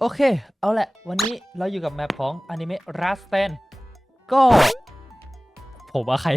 โอเค เอาแหละ วันนี้เราอยู่กับแมปของ Anime r a s t a n ก็ ผมว่าใคร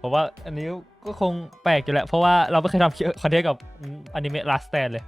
ผมว่าอันนี้ก็คงแปลกอยู่แหละ เพราะว่าเราไม่เคยทำคอนเทนต์กับ Anime r a s t a n เลย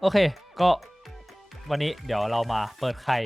โอเค ก็วันนี้เดี๋ยวเรามาเปิดไข่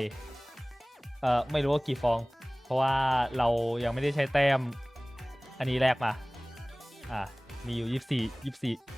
เอ่อ ไม่รู้ว่ากี่ฟอง เพราะว่าเรายังไม่ได้ใช้แต้ม อันนี้แรกมา อ่า มีอยู่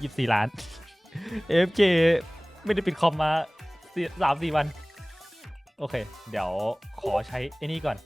24 24 24 ล้าน FK ไม่ได้ปิดคอมมา สี่สามสี่วัน โอเค เดี๋ยวขอใช้ไอ้นี่ก่อน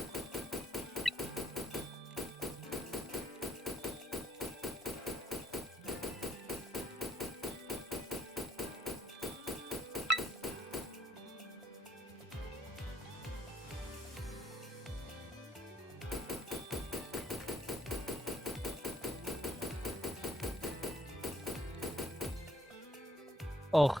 โอเค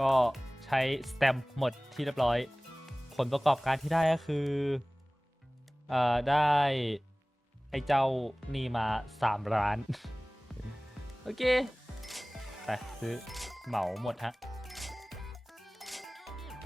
ก็ใช้สแตมป์หมดที่เรียบร้อย ผลประกอบการที่ได้ก็คือเอ่อได้ไอ้เจ้านี่มา 3 ล้าน โอเค ไปซื้อเหมาหมดฮะ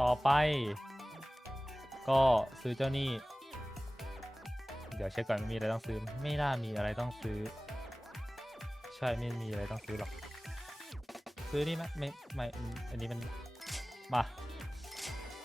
ต่อไป ก็ซื้อเจ้านี่ เดี๋ยวเช็คก่อนมีอะไรต้องซื้อ ไม่น่ามีอะไรต้องซื้อ ใช่ไม่มีอะไรต้องซื้อหรอก ซื้อนี่ไหมไม่ไม่อันนี้มันมา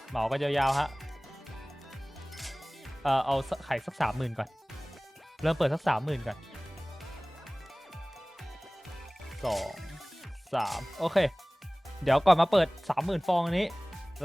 เหมาก็ยาวๆฮะเออเอาไข่สักสามหมื่นก่อน เริ่มเปิดสักสามหมื่นก่อนสองสามโอเค เดี๋ยวก่อนมาเปิดสามหมื่นฟองอันนี้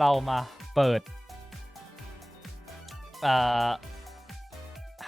เรามาเปิดเอ่อ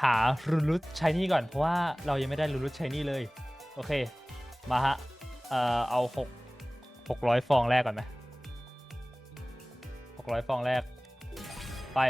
หารูรุตชายนี่ก่อน เพราะว่าเรายังไม่ได้รูรุตชายนี่เลย โอเค มาฮะ เอ่อ เอาหก หกร้อยฟองแรกก่อนไหมหกร้อยฟองแรก ไป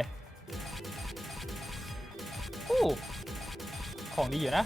อู้ของดีอยู่นะ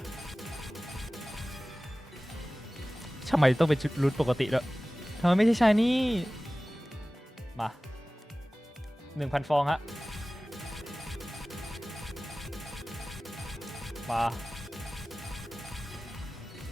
ทำไมต้องเป็นชุดรุดปกติด้วยทำไมไม่ใช่ชายนี่ มาหนึ่งพันฟองฮะ มา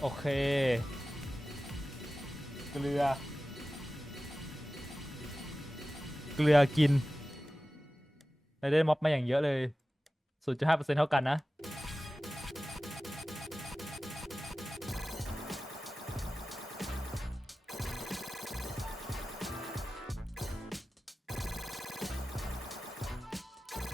โอเค เกลือ เกลือกินได้ม็อบมาอย่างเยอะเลย 0.5%เท่ากันนะ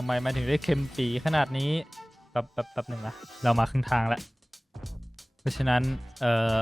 ทำไมมันถึงได้เค็มปีขนาดนี้แบบแบบแบบหนึ่งนะเรามาครึ่งทางแล้ว เพราะฉะนั้น เอ่อ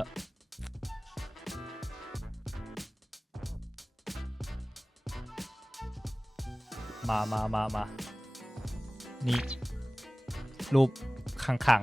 มามามามานี่ รูปขังขัง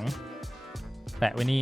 แปะไว้นี่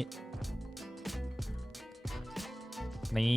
นี่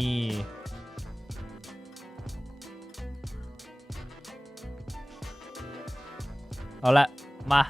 เอาละมา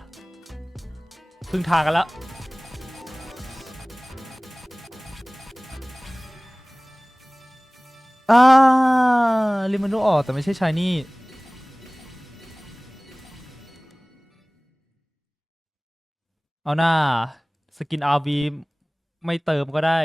ครึ่งทางกันแล้ว อ่าลิมันโดออกแต่ไม่ใช่ชายนี่ เอาหน้า สกินอาร์วีไม่เติมก็ได้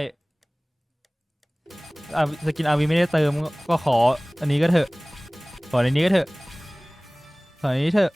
อ่าสกินอาร์วีไม่ได้เติมก็ก็ขออันนี้ก็เถอะ ขอในนี้ก็เถอะ ขอในนี้เถอะ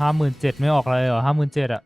ห้าหมื่นเจ็ดไม่ออกอะไรเหรอห้าหมื่นเจ็ดอะ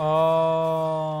ออ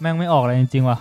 แม่งไม่ออกอะไรจริงๆว่ะ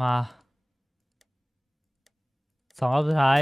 มาสองรอบสุดท้าย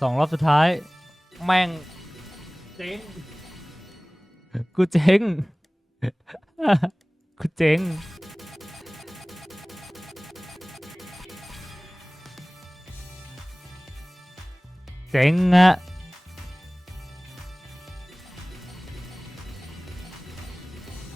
สองรอบสุดท้าย แม่งเจ๊งกูเจ๊งกูเจ๊งเจ๊งอะ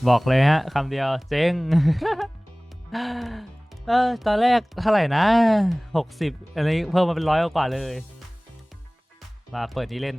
บอกเลยฮะคำเดียวเจ๊งเออตอนแรกเท่าไหร่นะหกสิบอันนี้เพิ่มมาเป็นร้อยกว่าเลย มาเปิดนี้เล่น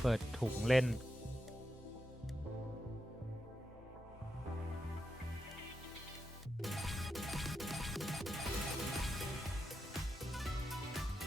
เปิดถุงเล่น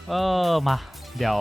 เออ มา เดี๋ยว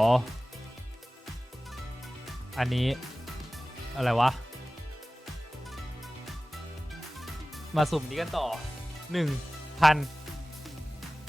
อันนี้ อะไรวะ มาสุ่มนี้กันต่อ1,000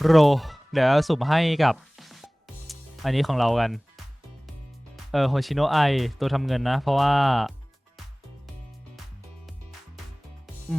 โร เดี๋ยวสุ่มให้กับ อันนี้ของเรากัน เออโฮชิโนไอตัวทำเงินนะ เพราะว่า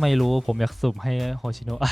ไม่รู้ผมอยากสุ่มให้โฮชิโนไอ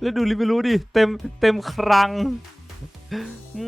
แล้วดูริไม่รู้ดิ เต็มเต็มครัง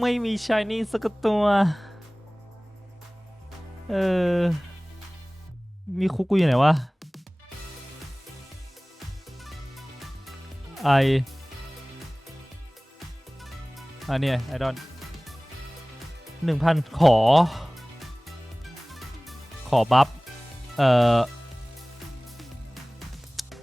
ไม่มีชายนี่สักตัว เออ มีคุกกูอยู่ไหนวะ ไออันนี้ไอดอนหนึ่งพันขอ ขอบัฟ เอ่อ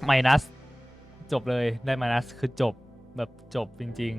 ไมนัส จบเลยได้ไมนัส คือจบแบบจบจริง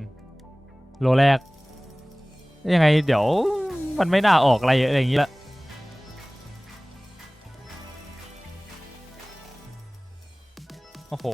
ๆ โลแรก ยังไงเดี๋ยวมันไม่น่าออกอะไรอย่างนี้ละโอ้โห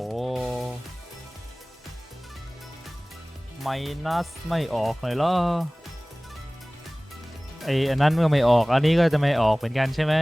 ไมนัสไม่ออกเลยเหรอไออันนั้นก็ไม่ออกอันนี้ก็จะไม่ออกเหมือนกันใช่ไหม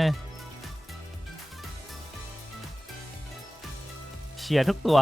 เชียร์ทุกตัว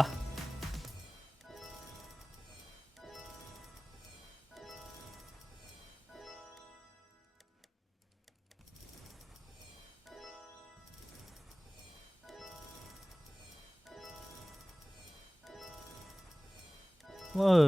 เออ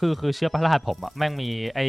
คือคือเชื่อพระรหัสผมอะแม่งมีไอ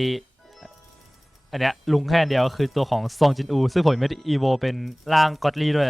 อันเนี้ยลุงแค่อันเดียวคือตัวของซองจินอู ซึ่งผมไม่ได้อีโวเป็นร่างก็อดลี่ด้วย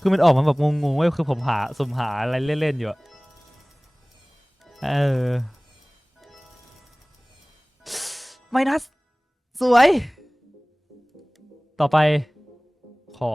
คือมันออกมาแบบงงๆเว้ยคือผมหาสุ่มหาอะไรเล่นๆอยู่อะเออไมนัส สวย ต่อไป ขอ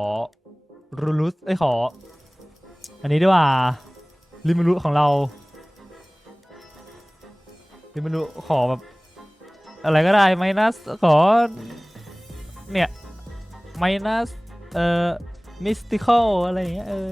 รูลุสเอ้ยขอ อันนี้ดีกว่าลิมูรุของเรา ที่ไม่รู้ขอแบบ อะไรก็ได้ไมนัสขอ เนี่ยไมนัสเอ่อมิสติคอลอะไรอย่างเงี้ยเออ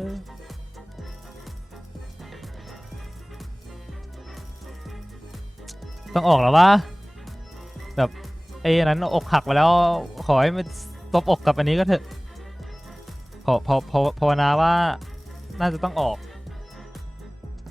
ต้องออกแล้ววะแบบไอ้นั้นอกหักไปแล้ว ขอให้มันตบอกกับอันนี้ก็เถอะขอพอพอภาวนาว่าน่าจะต้องออก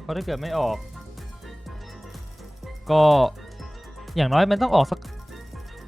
เพราะถ้าเกิดไม่ออก ก็อย่างน้อยมันต้องออกสัก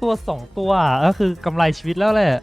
ตัวสองตัวก็คือกำไรชีวิตแล้วแหละ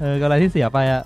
เออกำไรที่เสียไปอะ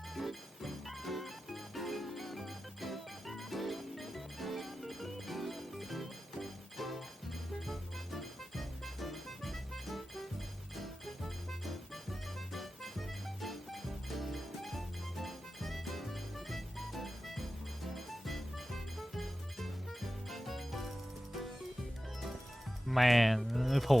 แม่งโผล่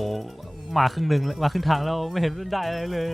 มาครึ่งหนึ่งมาครึ่งทางแล้วไม่เห็นได้อะไรเลย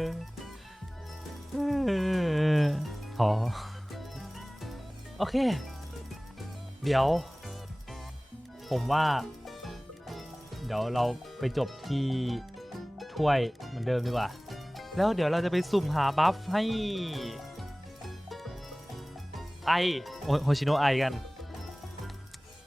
เออพอโอเค เดี๋ยว ผมว่า เดี๋ยวเราไปจบที่ถ้วยเหมือนเดิมดีกว่า แล้วเดี๋ยวเราจะไปสุ่มหาบัฟให้ไอโฮชิโนะไอกัน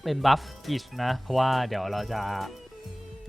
เป็นบัฟกิชนะ เพราะว่าเดี๋ยวเราจะ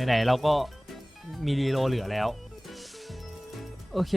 ไหนๆเราก็มีรีโลเหลือแล้ว โอเค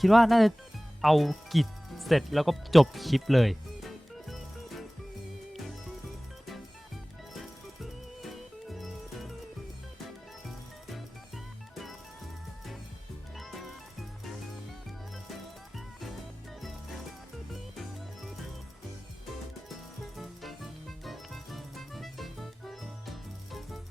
คิดว่าน่าจะเอากิจเสร็จแล้วก็จบคลิปเลย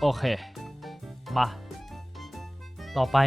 โอเค มา ต่อไป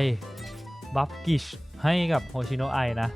บัฟกิชให้กับโฮชิโนะไอนะ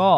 ก็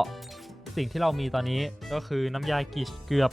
สิ่งที่เรามีตอนนี้ก็คือน้ำยากิชเกือบ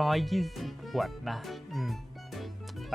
120 ขวดนะ อืม ไป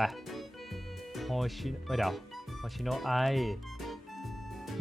โฮชิเอ้ยเดี๋ยวโฮชิโนะไอ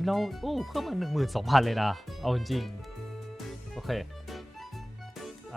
เราอู้เพิ่มมา12,000 เลยนะ เอาจริง โอเค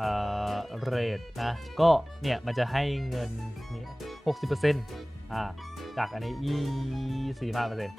เออเรทนะก็เนี่ยมันจะให้เงินนี่หกสิบเปอร์เซ็นต์อ่าจากอันนี้อีสี่ห้าเปอร์เซ็นต์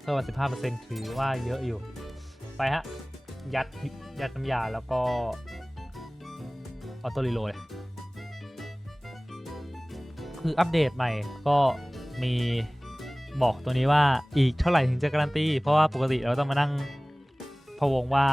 เพิ่มมาสิบห้าเปอร์เซ็นต์ถือว่าเยอะอยู่ ไปฮะ ยัดยัดน้ำยาแล้วก็ออโต้รีโหลดคืออัปเดตใหม่ก็มีบอกตัวนี้ว่าอีกเท่าไหร่ถึงจะการันตี เพราะว่าปกติเราต้องมานั่งพะวงว่า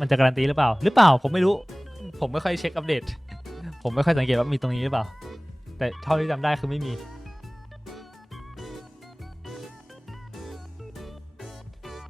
มันจะการันตีหรือเปล่า หรือเปล่าผมไม่รู้ ผมไม่ค่อยเช็คอัปเดต ผมไม่ค่อยสังเกตว่ามีตรงนี้หรือเปล่า แต่เท่าที่จำได้คือไม่มี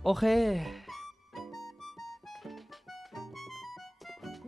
โอเค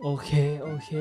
โอเค โอเค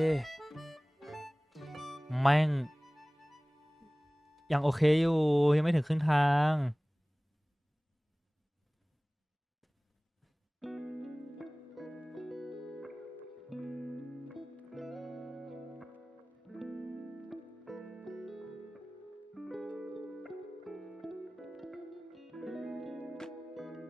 แม่ง ยังโอเคอยู่ ยังไม่ถึงครึ่งทาง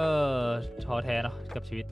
ออท้อแท้เนาะกับชีวิต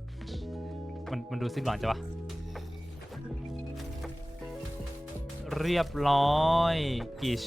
มันมันดูสิ้นหวังจังวะ เรียบร้อยกิช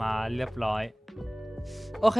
มาเรียบร้อย โอเค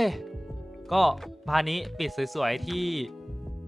ก็พานี้ปิดสวยๆที่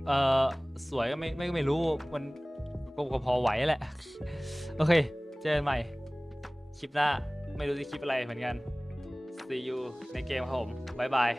เออสวยก็ไม่ไม่ไม่รู้มันก็ก็พอไหวแหละ โอเค เจอกันใหม่ คลิปหน้า ไม่รู้จะคลิปอะไรเหมือนกัน see you ในเกมครับผม บ๊ายบาย